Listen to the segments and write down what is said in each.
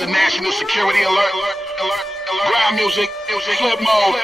is a national security alert. Ground music, flip mode,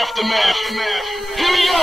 aftermath. Here we go.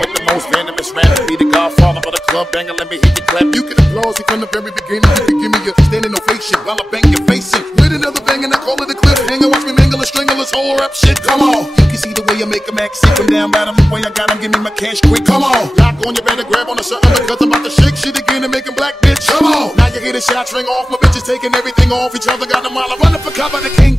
With the most venomous rap, be the godfather of the club banger. Let me hit your clap. You can applause me from the very beginning. You can give me a standing ovation while I bang your face in. With another bang and I call it a cliffhanger. Watch me mingle a string of this whole rap shit. Come on. You can see the way I make them act sick. When down bottom, the way I got got 'em, give me my cash quick. Come on. Lock on, you better grab on a something because I'm about to shake shit again and make 'em black bitch. Come on. Now you hear the shot ring off. My bitches taking everything off each other. Got them all. I'm running for cover. The King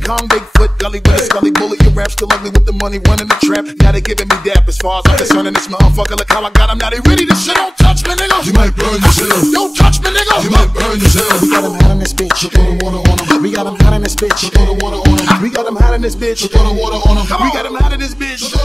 Kong, Bigfoot, gully with a scully bullet. Your rap still ugly with the money running the trap. Now they giving me dap as far as I'm concerned. And this motherfucker, look how I got got 'em. Now they ready to shit. Don't touch me, nigga. You might burn yourself. Don't touch me, nigga. You might burn yourself. We got him hot in this bitch. Throw the water on him. We got him hot in this bitch. Throw the water on him. We got him hot in this bitch. Throw the water on him. We got him hot in this bitch.